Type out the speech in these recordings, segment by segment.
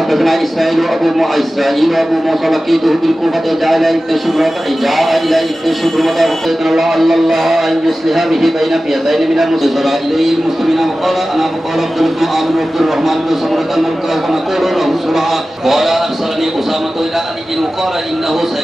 حدثنا إسرائيل وأبو موسى إسرائيل وأبو موسى لقيته بالكوفة جاء إلى ابن شبر جاء إلى ابن شبرمة وقيت الله أن الله أن يصلح به بين فئتين من المسلمين إليه المسلمين. وقال أنا فقال عبد الله بن عامر وعبد الرحمن بن سمرة أن فنقول له سرعه قال أرسلني أسامة إلى أبي وقال إنه سيد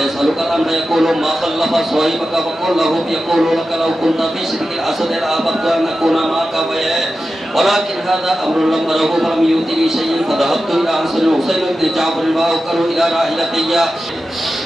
خلف صاحبك فقل له يقول لك لو كنت في سبيل الاسد لاحببت ان اكون معك وياه ولكن هذا امر لم اره فلم يؤتني شيء فذهبت الى حسن الحسين بن جعفر واوكلوا الى راحلتي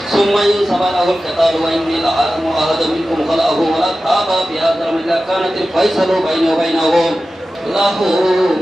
ثم ينصب له القتال واني لاعلم احد منكم خلقه ولا تاب بهذا اذا كانت الفيصل بيني وبينهم له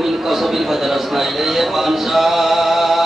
من قصب فجلسنا اليه فانشا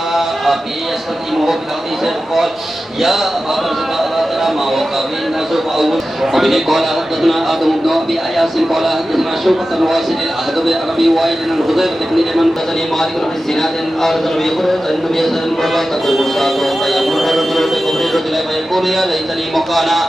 ابي يستقيمه بالحديث قال يا ابا بكر الا ترى ما وقع به الناس وبه قال حدثنا ادم بن ابي اياس قال حدثنا شوكة بن واسل الاحد بن ابي وائل عن حذيفه بن اليمن حدثني مالك بن سناد ارسل ابي هريره ان النبي صلى الله عليه وسلم تقول الساعه فيمر الرجل بقبر الرجل فيقول يا ليتني مكانا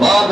باب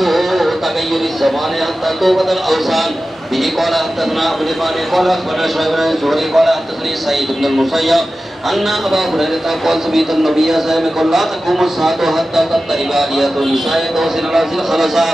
تغير الزمان حتى توبة الاوثان۔ به قال حدثنا ابو اليمان قال اخبرنا شعيب بن الزهري قال حدثني سعيد بن المسيب ان ابا هريره قال سمعت النبي صلى الله عليه وسلم لا تقوم الساعه حتى تطلب عاليه النساء توسن الازل خلصا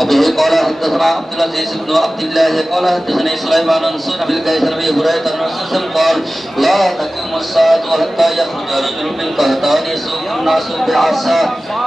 وبه قال حدثنا عبد العزيز بن عبد الله، قال حدثني سليمان عن سنة بالقيس بن هريرة عن رسول قال، لا تقوم الساعة حتى يخرج رجل من قهطان يسوق الناس بعصا.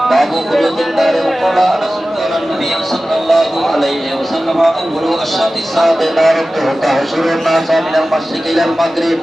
باب خروج النار، وقال انس قال النبي صلى الله عليه وسلم اول اشراط الساعة نار تحشر الناس من المشرق الى المغرب.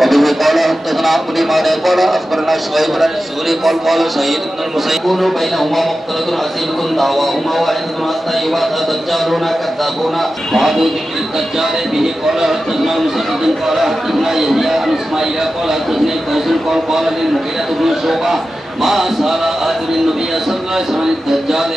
وبه قال حدثنا ابو اليمان قال اخبرنا شعيب بن الزهري، قال قال سعيد بن المسيب، يكون بينهما مقتلة عسير دعواهما واحدة حتى يبعث دجالون كذابون بعض ذكر الدجال به قال حدثنا مسدد قال حدثنا يحيى عن اسماعيل قال حدثني قيس قال قال للمغيرة بن شعبة ما سأل أحد النبي صلى الله عليه وسلم الدجال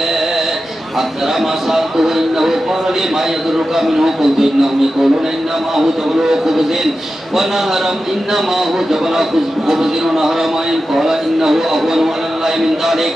أكثر ما سألته إنه قال لي ما يضرك منه قلت إنهم يقولون إنما هو جبل خبز ونهر إنما هو جبل خبز ونهر ماء قال إنه أهون على الله من ذلك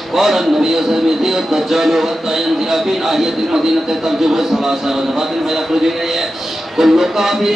قال النبي صلى الله عليه وسلم الدجال حتى ينزل في ناحية المدينة ترجم ثلاث رجفات فيخرج إليه كل كافر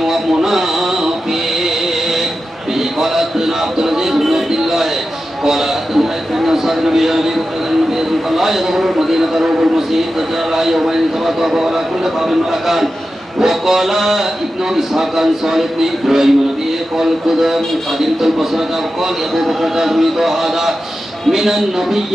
ومنافق به قال حدثنا عبد العزيز بن عبد الله قال حدثنا ابن سعد النبي النبي النبي قال لا يدخل المدينة روح المسيح تجارى يومين ثلاثة ولا كل باب ملكان وقال ابن اسحاق عن صالح بن ابراهيم النبي قال قدم قدمت البصرة وقال ابو بكر سمعت هذا من النبي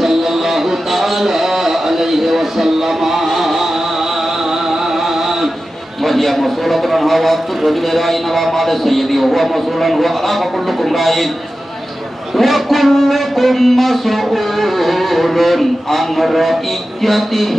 صلى الله تعالى عليه وسلم وهي مسؤولة عنها وقت الرجل راعي على مال سيدي وهو مسؤول عنه ألا فكلكم راع وكلكم مسؤول عن رعيته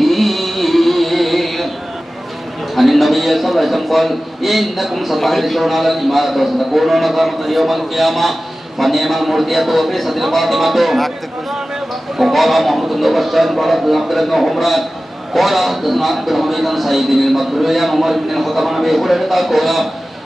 عن النبي صلى الله عليه وسلم قال إنكم ستحرصون على الإمارة وستكونون قامة يوم القيامة فنعم المرضية وبئست الفاطمة وقال محمد بن بشار قال عبد الله بن عمران قال حدثنا عبد الحميد عن سعيد المقبري عن عمر بن الخطاب عن ابي هريره قال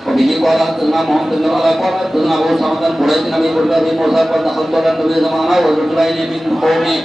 وبه قال حدثنا محمد بن علاء قال حدثنا ابو سعد بن بريد عن ابي هريره بن موسى قال دخلت على النبي زمانا والرجلين من قومي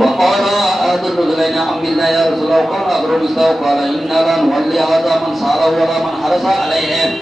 وقال احد الرجلين عم الله يا رسول الله قال اخبر مثله قال انا لا نولي هذا من ساله ولا من حرس عليه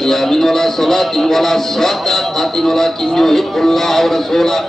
يامن ولا صلاة ولا صدقة ولكن يحب الله ورسوله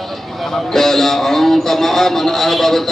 قال أنت مع من أحببت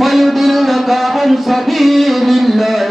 ويضلك عن سبيل الله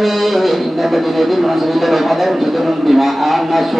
إنك تضل عن سبيل الله وحذر جدل بما الناس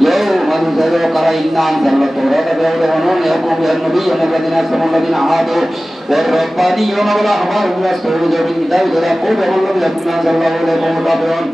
يوم نزل قرأ إنا أنزلنا التوراة بهدى ونور يحكم بها النبيون الذين أسلموا الذين عادوا والربانيون والأحبار بما يستوجب بالكتاب إذا يقولهم الذي يكون أنزل الله إليكم متابعون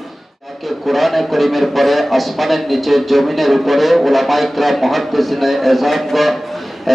কে কোরআনে করিমের পরে আসমানের নিচে জমিনের উপরে ওলামাই ক্রাম মহাদ্দেশিনে এজামগণ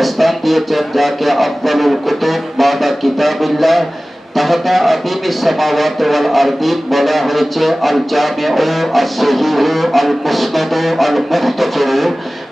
স্থান দিয়েছেন, যাকে আফদালুল কুতুব বাদা কিতাবিল্লাহ তাহতা আদিমি সামাওয়াত ওয়াল আরদিন বলা হয়েছে। আল জামিউ, আস সহিহু, আল মুসনাদ, আল মুখতাসির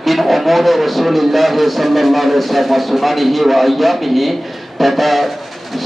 মিন উমুর রাসূলিল্লাহ সাল্লাল্লাহু আলাইহি ওয়াসাল্লাম সুনানিহি ওয়া আইয়ামিহি তথা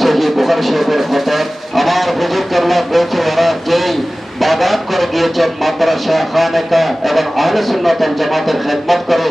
সহি বুখার শরীফের হঠাৎ আমার হুজুর কেবলা বলছে, ওরা যেই বাগান করে গিয়েছেন মাদ্রাসা, খানেকা এবং আলো সুন্নতন জামাতের খেদমত করে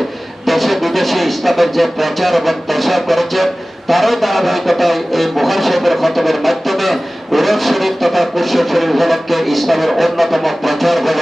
দেশে বিদেশে ইসলামের যে প্রচার এবং প্রসার করেছেন তারও ধারাবাহিকতায় এই মহান শরীফের খতমের মাধ্যমে উরফ শরীফ তথা কুশ্ব শরীফ হলকে ইসলামের অন্যতম প্রচার হল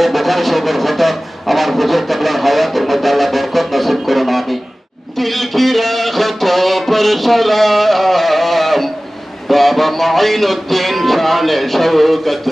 এই মহান শরীফের খতম। আমার হুজুর কাবলার হায়াতের মধ্যে আল্লাহ বরকত নসিব করুন আমি দিল কি রাখত পর সালাম, বাবা মাইনুদ্দিন শানে শওকত।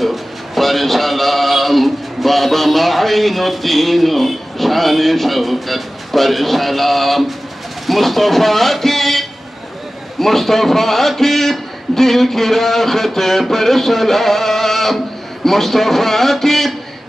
আকবর সালাম বাবা মাইনুদ্দিন শানে শৌকত পর সালাম মুস্তফা কি মুস্তফা কি দিল কি রাখত পর সালাম মুস্তফা কি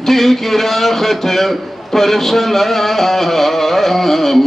দিল কি রাখত পর সালাম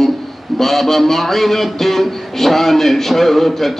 বাবা মাইনুদ্দিন শানে শৌকত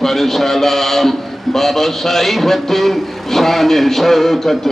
পর সালাম বাবা সাইফুদ্দিন শানে শৌকত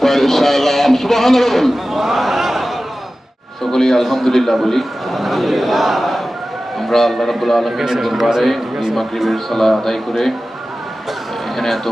পর সালাম। সুবহান সকলেই আলহামদুলিল্লাহ বলি। আমরা আল্লাহ রাব্বুল আলামিনের দরবারে এই মাগরিবের সালাত আদায় করে, এখানে এত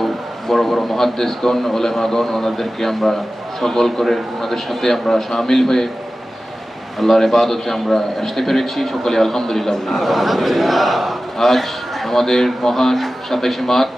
বড় বড় মহাদ্দেশগণ, ওলেমাগণ, ওনাদেরকে আমরা সকল করে ওনাদের সাথে আমরা সামিল হয়ে আল্লাহর ইবাদতে আমরা আসতে পেরেছি। সকলে আলহামদুলিল্লাহ বলি। আজ আমাদের মহান সাতাইশে মাঘ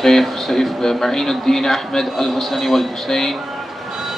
শেখ সৈফ মাহিনুদ্দিন আহমেদ আল হোসানি ওয়াল হুসেইন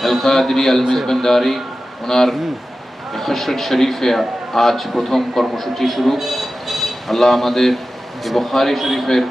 আল কাদরি আল মিজবান্ডারি ওনার হসরত শরীফে আজ প্রথম কর্মসূচি শুরু। আল্লাহ আমাদের এই বখারি শরীফের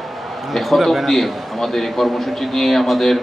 খতম দিয়ে আমাদের এই কর্মসূচি নিয়ে আমাদের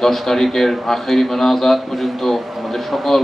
দশ তারিখের আখেরি মানাজাত পর্যন্ত আমাদের সকল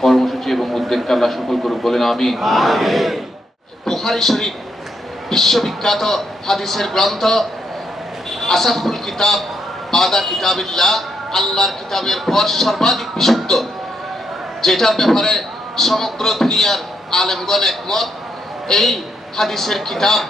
কর্মসূচি এবং উদ্যোগকে আল্লাহ সফল করুক বলেন আমি বুখারী শরীফ বিশ্ববিখ্যাত হাদিসের গ্রন্থ আসাফুল কিতাব, বাদা কিতাবিল্লাহ, আল্লাহর কিতাবের পর সর্বাধিক বিশুদ্ধ, যেটার ব্যাপারে সমগ্র দুনিয়ার আলেমগণ একমত। এই হাদিসের কিতাব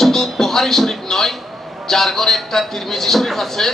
শুধু বুহারি শরীফ নয়, যার ঘরে একটা তিরমিজি শরীফ আছে,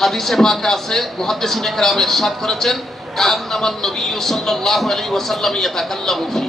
হাদিসে পাকে আছে, মুহাদ্দিসিন একরাম ইরশাদ করেছেন, কান্নামান নবী সাল্লাল্লাহু আলাইহি ওয়াসাল্লাম ইয়াতাকাল্লামু ফি।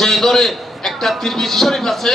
যে ঘরে একটা তিরমিজি শরীফ আছে,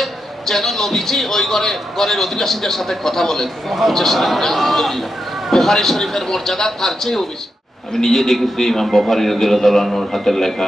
যেন নবীজি ওই ঘরে, ঘরের অধিবাসীদের সাথে কথা বলেন। বুহারি শরীফের মর্যাদা তার চেয়েও বেশি। আমি নিজে দেখেছি ইমাম বখারি রদিউল্লাহর হাতের লেখা।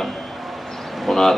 ওনার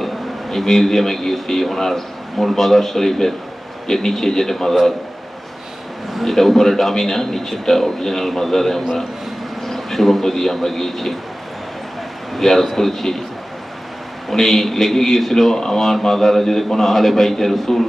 এই মিউজিয়ামে গিয়েছি, ওনার মূল মাজার শরীফের যে নিচে যেটা মাজার যেটা উপরে ডামি না, নিচেরটা অরিজিনাল মাজারে আমরা, সুরঙ্গ দিয়ে আমরা গিয়েছি, জিয়ারত করেছি। উনি লিখে গিয়েছিল, আমার মাদারা যদি কোনো আহলে বাইতে রসুল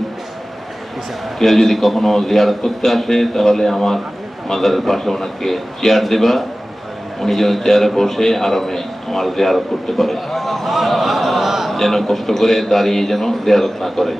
কেউ যদি কখনো জিয়ারত করতে আসে, তাহলে আমার মাদারের পাশে ওনাকে চেয়ার দেবা। উনি যেন চেয়ারে বসে আরামে আমার জিয়ারত করতে পারে। যেন কষ্ট করে দাঁড়িয়ে যেন জিয়ারত না করে।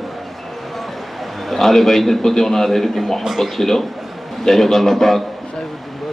আলে বাইদের প্রতি ওনার এরকম মহাব্বত ছিল। যাই হোক, আল্লাহ পাক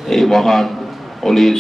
এই মহান অলির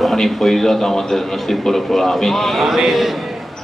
রোহানি ফৈজাত আমাদের নসিব করে পড়া আমি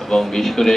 এবং বিশেষ করে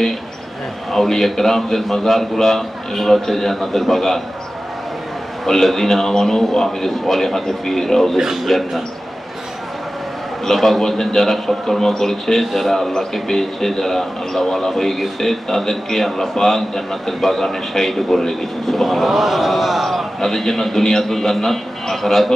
আউলিয়া কেরামদের মাজারগুলা এগুলো হচ্ছে জান্নাতের বাগান والذين آمنوا وعملوا الصالحات في روضة الجنة আল্লাপাক বলছেন, যারা সৎকর্ম করেছে, যারা আল্লাহকে পেয়েছে, যারা আল্লাহওয়ালা হয়ে গেছে, তাদেরকে আল্লাহ পাক জান্নাতের বাগানে সাইড করে রেখেছেন। তাদের জন্য দুনিয়া তো জান্নাত আখরাত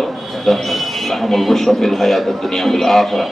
জান্নাত। লাহমুল মুশরাফিল হায়াত দুনিয়া বিল আখরা।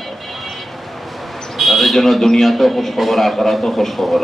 তাদের জন্য দুনিয়াতে খুশ খবর আখরাত খুশ খবর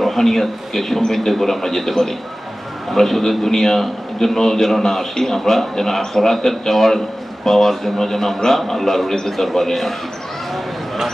রোহানিয়াতকে সমৃদ্ধ করে আমরা যেতে পারি। আমরা শুধু দুনিয়ার জন্য যেন না আসি, আমরা যেন আখরাতের যাওয়ার পাওয়ার জন্য যেন আমরা আল্লাহর রেজে দরবারে আসি।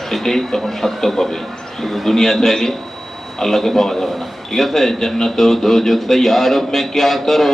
সেটাই তখন সার্থক হবে। শুধু দুনিয়া চাইলে আল্লাহকে পাওয়া যাবে না। ঠিক আছে? জন্নত দোজক সে মে ক্যা করো?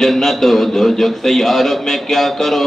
জন্নত দোজক সে মে করো?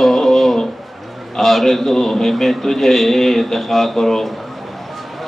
আরজু মে তুঝে দেখা করো।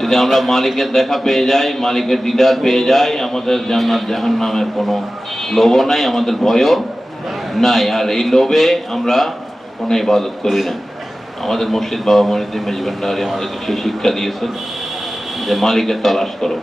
যদি আমরা মালিকের দেখা পেয়ে যাই, মালিকের দিদার পেয়ে যাই, আমাদের জান্নাত জাহান্নামের কোনো লোভ নাই, আমাদের ভয়ও নাই, আর এই লোভে আমরা কোনো ইবাদত করি না। আমাদের মসজিদ বাবা মনিদ্দিন মেজবান্ডারি আমাদেরকে সেই শিক্ষা দিয়েছেন যে মালিকের তালাশ করো।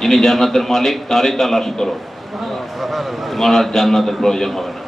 যিনি জান্নাতের মালিক, তারই তালাশ করো। তোমার আর জান্নাতের প্রয়োজন হবে না।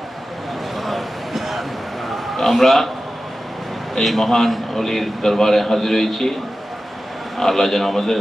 আমরা এই মহান অলির দরবারে হাজির হয়েছি। আল্লাহ যেন আমাদের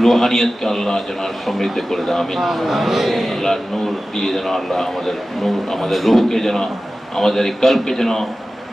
لوحانیت کے اللہ جنار سمیتے کرد آمین۔ اللہ نور دیے جنار اللہ امدر نور امدر روح کے جنار امدر قلب کے جنار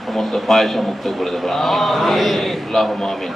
سمست فائشہ مکتے کرد آمین۔ اللہم آمین۔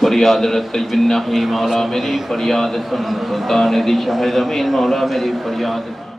فریاد رسل بن نحیم مولا میری فریاد سن سلطان دی شہد امین مولا میری فریاد سن